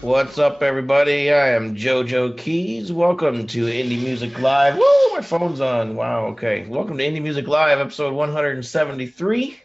What's up, everybody? I am JoJo Keys. Welcome to Indie Music Live. Woo, my phone's on. Wow, okay. Welcome to Indie Music Live, episode 173.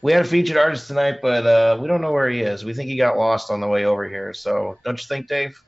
We had a featured artist tonight, but uh, we don't know where he is. We think he got lost on the way over here. So, don't you think, Dave?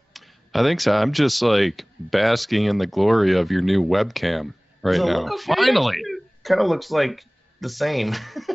I think so. I'm just like basking in the glory of your new webcam right Does it now. okay? Finally. Kind of looks like the same.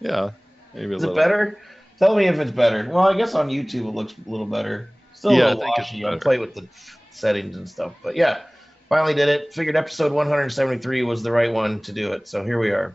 Yeah. Maybe a Is it little. better? Tell me if it's better. Well, I guess on YouTube it looks a little better. Still a Yeah, I little think washy. I'll play with the settings and stuff. But yeah, finally did it. Figured episode 173 was the right one to do it. So here we are.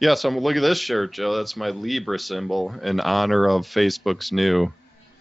Yeah, so I'm, look at this shirt, Joe. That's my Libra symbol in honor of Facebook's new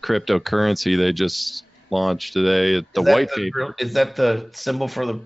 cryptocurrency they just launched today. The white the paper. Is that the symbol for the?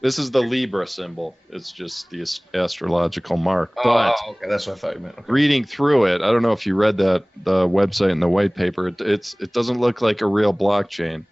This is the Libra symbol. It's just the astrological mark. Oh, But okay, that's what I thought you meant. Okay. reading through it, I don't know if you read that the website and the white paper. It, it's it doesn't look like a real blockchain.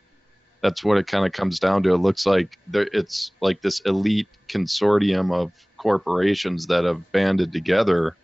That's what it kind of comes down to. It looks like there, it's like this elite consortium of corporations that have banded together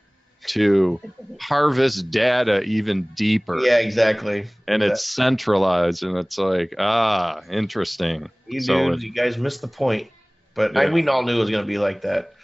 to harvest data even deeper, Yeah, exactly. and it's centralized. And it's like ah, interesting. You So dudes, you guys missed the point. But I, we all knew it was going to be like that.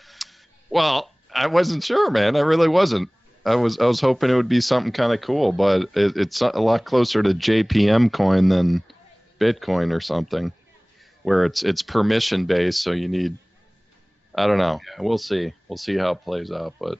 Well, I wasn't sure, man. I really wasn't. I was I was hoping it would be something kind of cool, but it, it's a lot closer to JPM coin than Bitcoin or something, where it's it's permission based. So you need, I don't know. We'll see. We'll see how it plays out. But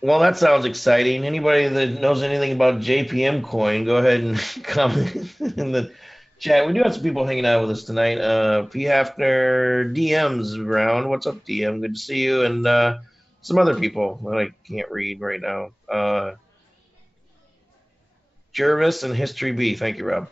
Well, that sounds exciting. Anybody that knows anything about JPM coin, go ahead and comment in the chat. We do have some people hanging out with us tonight. Uh, P. Hafner, DM's around. What's up, DM? Good to see you. And uh, some other people that I can't read right now. Uh, Jervis and History B. Thank you, Rob.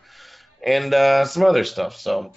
And uh, some other stuff. So,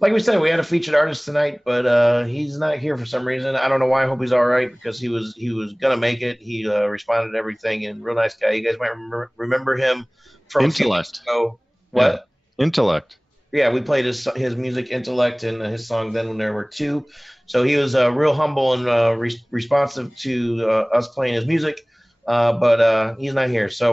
like we said, we had a featured artist tonight, but uh, he's not here for some reason. I don't know why. I hope he's all right because he was he was gonna make it. He uh, responded to everything and real nice guy. You guys might remember, remember him from a few Intellect. weeks ago. What? Intellect. Yeah. we played his his music, intellect, and his song. Then when there were two, so he was uh, real humble and uh, re- responsive to uh, us playing his music. Uh, but uh, he's not here, so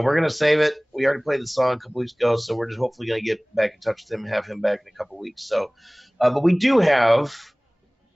we're gonna save it. We already played the song a couple weeks ago, so we're just hopefully gonna get back in touch with him, and have him back in a couple weeks. So, but we do have.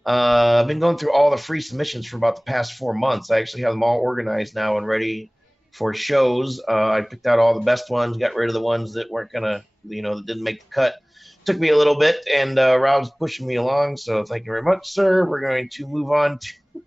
Uh, I've been going through all the free submissions for about the past four months. I actually have them all organized now and ready for shows. Uh, I picked out all the best ones, got rid of the ones that weren't gonna, you know, that didn't make the cut. Took me a little bit, and uh, Rob's pushing me along. So thank you very much, sir. We're going to move on to.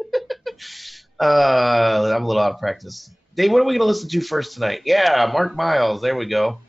uh, I'm a little out of practice. Dave, what are we going to listen to first tonight? Yeah, Mark Miles. There we go.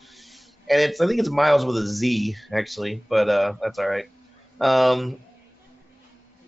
And it's I think it's Miles with a Z actually, but uh, that's all right. Um,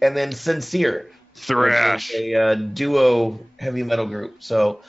and then Sinseer, Thrash. a uh, duo heavy metal group. So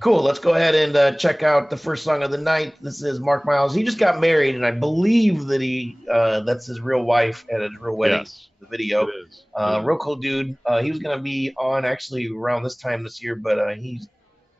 cool. Let's go ahead and uh, check out the first song of the night. This is Mark Miles. He just got married, and I believe that he uh, that's his real wife at his real wedding. Yes, The video. Uh, real cool dude. Uh, he was gonna be on actually around this time this year, but uh, he's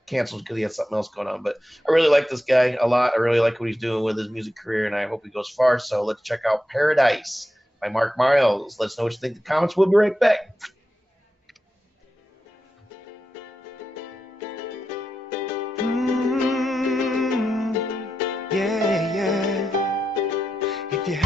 canceled because he had something else going on. But I really like this guy a lot. I really like what he's doing with his music career, and I hope he goes far. So let's check out Paradise by Mark Miles. Let us know what you think in the comments. We'll be right back.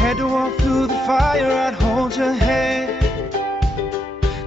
Had to walk through the fire, I'd hold your hand.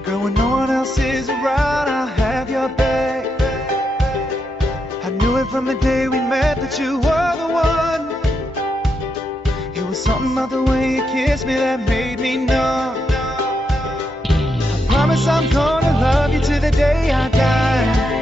Girl, when no one else is around, I'll have your back. I knew it from the day we met that you were the one. It was something about the way you kissed me that made me numb. I promise I'm gonna love you to the day I die.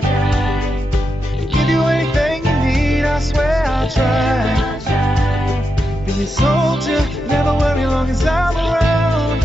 Soldier, never worry long as I'm around.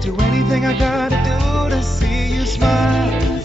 Do anything I gotta do to see you smile.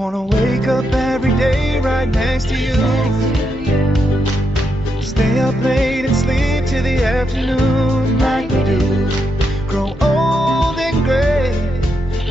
Wanna wake up every day right next to you. Stay up late and sleep till the afternoon like we do. Grow old and gray,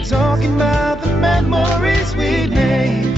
talking about the memories we made.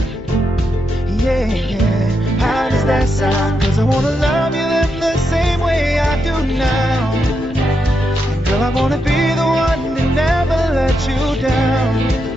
Yeah, yeah, how does that sound? Cause I wanna love you in the same way I do now. And girl, I wanna be the one to never let you down.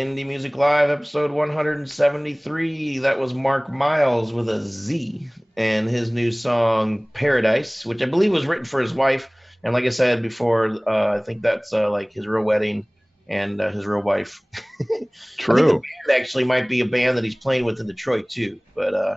Indie Music Live, episode 173. That was Mark Miles with a Z and his new song Paradise, which I believe was written for his wife. And like I said before, uh, I think that's uh, like his real wedding and uh, his real wife. I think the True. actually might be a band that he's playing with in Detroit too. But uh,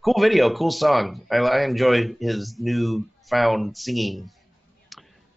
cool video, cool song. I, I enjoy his new found singing.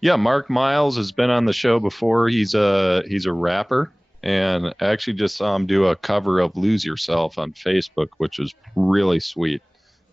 Yeah, Mark Miles has been on the show before. He's a he's a rapper, and I actually just saw him do a cover of "Lose Yourself" on Facebook, which was really sweet.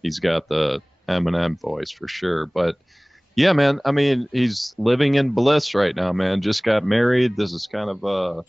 He's got the Eminem voice for sure, but yeah, man. I mean, he's living in bliss right now, man. Just got married. This is kind of a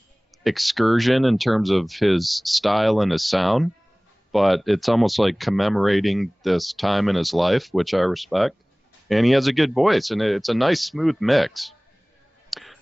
excursion in terms of his style and his sound, but it's almost like commemorating this time in his life, which I respect and he has a good voice and it's a nice smooth mix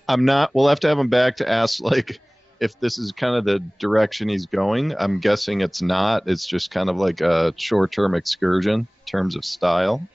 i'm not we'll have to have him back to ask like if this is kind of the direction he's going i'm guessing it's not it's just kind of like a short-term excursion in terms of style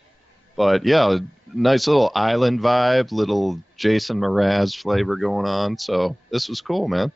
but yeah nice little island vibe little jason mraz flavor going on so this was cool man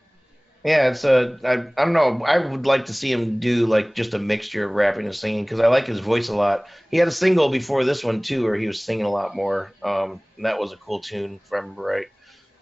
Yeah, it's a. I, I don't know. I would like to see him do like just a mixture of rapping and singing because I like his voice a lot. He had a single before this one too, where he was singing a lot more. Um, and that was a cool tune, if I remember right.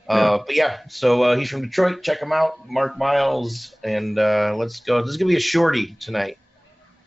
Uh, but yeah, so uh, he's from Detroit. Check him out, Mark Miles, and uh, let's go. This is gonna be a shorty tonight.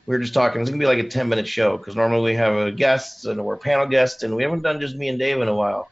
We were just talking. It's gonna be like a ten minute show because normally we have a guest and we're panel guests, and we haven't done just me and Dave in a while.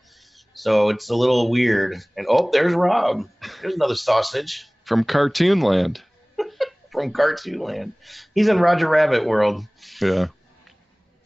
So it's a little weird. And oh, there's Rob. There's another sausage from cartoon land from Cartoon Land. He's in Roger Rabbit world. yeah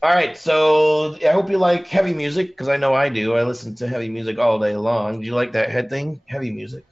All right, so I hope you like heavy music because I know I do. I listen to heavy music all day long. Do you like that head thing? Heavy music.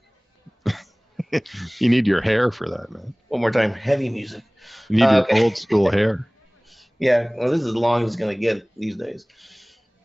you need your hair for that man One more time, heavy music. you need Uh, your okay. old school hair Yeah, well, this is as long as it's gonna get these days.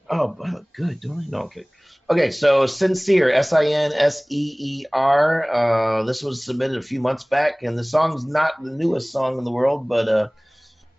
Oh, but I look good, don't I? No, okay. Okay, so Sinseer, S I N S E E R. Uh, this was submitted a few months back, and the song's not the newest song in the world, but uh,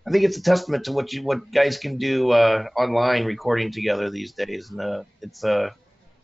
I think it's a testament to what you what guys can do uh, online recording together these days, and uh, it's a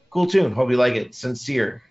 cool tune. Hope you like it. Sinseer.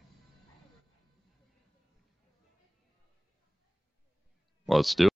let's do it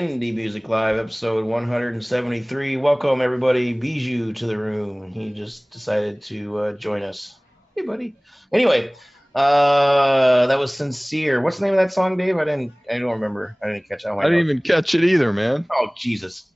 Indie Music Live, episode 173. Welcome, everybody. Bijou to the room. He just decided to uh, join us. Hey, buddy. Anyway, uh, that was Sinseer. What's the name of that song, Dave? I didn't. I don't remember. I didn't catch. that. I didn't even catch it either, man. Oh Jesus!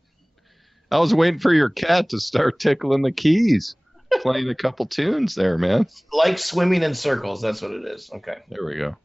I was waiting for your cat to start tickling the keys, playing a couple tunes there, man. Like swimming in circles. That's what it is. Okay. There we go.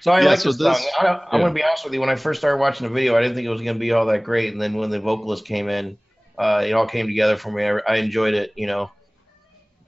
So I Yeah, like so this, this- song. I, am yeah. want to be honest with you. When I first started watching the video, I didn't think it was going to be all that great, and then when the vocalist came in, uh, it all came together for me. I, I enjoyed it. You know,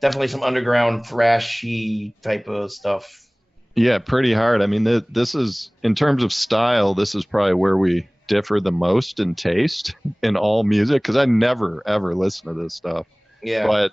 definitely some underground thrashy type of stuff. Yeah, pretty hard. I mean, th- this is in terms of style. This is probably where we differ the most in taste in all music because I never ever listen to this stuff. Yeah. But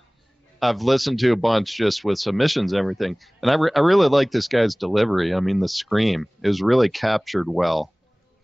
I've listened to a bunch just with submissions and everything, and I, re- I really like this guy's delivery. I mean, the scream is really captured well.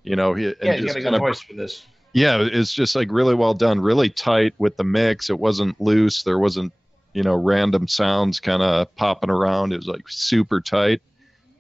You know, he yeah, just got a good voice for this. yeah, it's just like really well done, really tight with the mix. It wasn't loose. There wasn't, you know, random sounds kind of popping around. It was like super tight.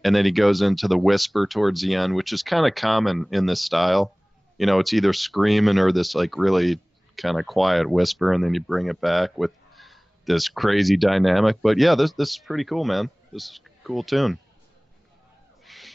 And then he goes into the whisper towards the end, which is kind of common in this style. You know, it's either screaming or this like really kind of quiet whisper, and then you bring it back with this crazy dynamic. But yeah, this this is pretty cool, man. This is a cool tune.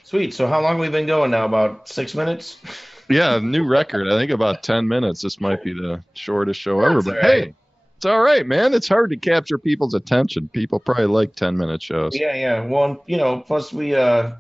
Sweet. So how long have we been going now? About six minutes. Yeah, new record. I think about 10 minutes. This might be the shortest show ever. But right. hey, it's all right, man. It's hard to capture people's attention. People probably like 10 minute shows. Yeah, yeah. Well, you know, plus we uh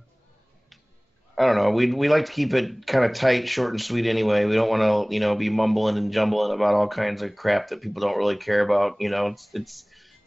I don't know. We we like to keep it kind of tight, short and sweet anyway. We don't want to, you know, be mumbling and jumbling about all kinds of crap that people don't really care about, you know. It's it's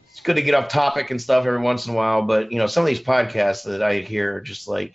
it's good to get off topic and stuff every once in a while, but you know, some of these podcasts that I hear are just like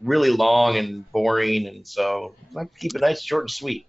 really long and boring and so I like to keep it nice, short and sweet.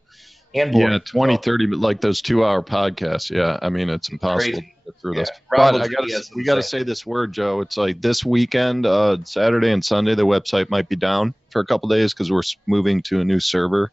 And boring. Yeah, 20, So, 30, like those two hour podcasts. Yeah, I mean, it's impossible Crazy. Get through Yeah. this. But I gotta, we got to say this word, Joe. It's like this weekend, uh, Saturday and Sunday, the website might be down for a couple days because we're moving to a new server.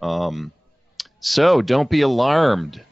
Um, so don't be alarmed.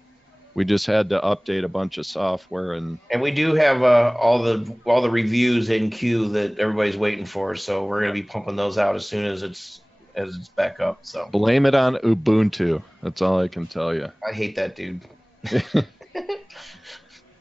We just had to update a bunch of software and And we do have uh, all the all the reviews in queue that everybody's waiting for, so we're gonna be pumping those out as soon as it's as it's back up. So blame it on Ubuntu. That's all I can tell you. I hate that dude.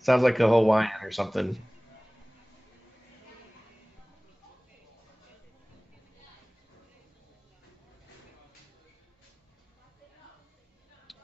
Sounds like a Hawaiian or something.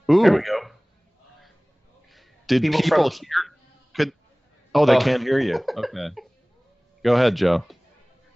Ooh, There we go. did People people, from- hear? Could oh, they Oh. can't hear you. Okay, go ahead, Joe.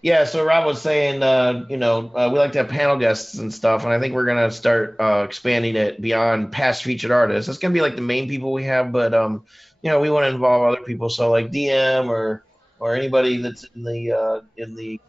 Yeah, so Rob was saying, uh, you know, uh, we like to have panel guests and stuff, and I think we're gonna start uh, expanding it beyond past featured artists. It's gonna be like the main people we have, but um, you know, we want to involve other people. So like DM or or anybody that's in the uh, in the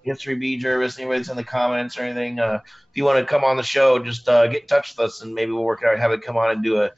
history B Jervis, anybody that's in the comments or anything. Uh, if you want to come on the show, just uh, get in touch with us, and maybe we'll work it out, have it come on and do a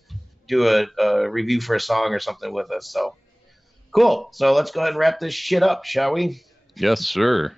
do a, a review for a song or something with us. So cool. So let's go ahead and wrap this shit up, shall we? Yes, sir.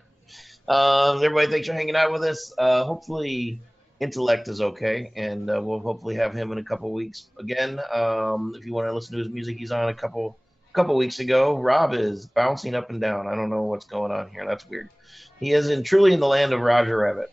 Um, everybody, thanks for hanging out with us. Uh, hopefully, Intellect is okay, and uh, we'll hopefully have him in a couple weeks again. Um, if you want to listen to his music, he's on a couple couple weeks ago. Rob is bouncing up and down. I don't know what's going on here. That's weird. He is in truly in the land of Roger Rabbit.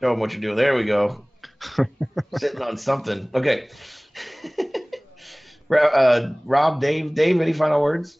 Show him what you're doing. There we go. Sitting on something. Okay. Uh, Rob, Dave, Dave, any final words?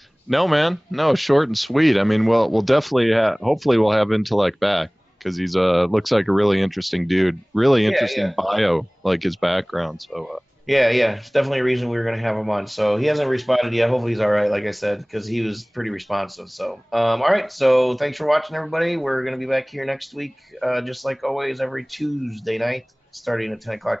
No, man. No, short and sweet. I mean, we'll we'll definitely ha- hopefully we'll have intellect back because he's uh looks like a really interesting dude. Really Yeah, interesting yeah. bio, like his background. So uh, Yeah, yeah, it's definitely a reason we were gonna have him on. So he hasn't responded yet. Hopefully he's all right, like I said, because he was pretty responsive. So, um, all right. So thanks for watching, everybody. We're gonna be back here next week, uh, just like always, every Tuesday night, starting at 10 o'clock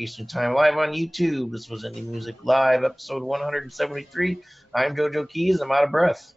Eastern Time, live on YouTube. This was Indie Music Live, episode 173. I'm JoJo Keys. I'm out of breath.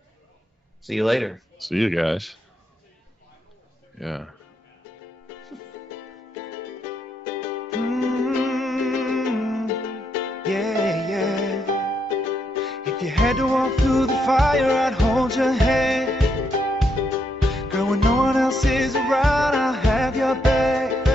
See you later. see you guys. Yeah. Mm, yeah, yeah. If you had to walk through the fire, I'd hold your hand. Girl, when no one else is around, I'll have your back.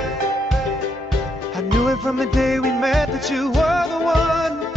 I knew it from the day we met that you were the one.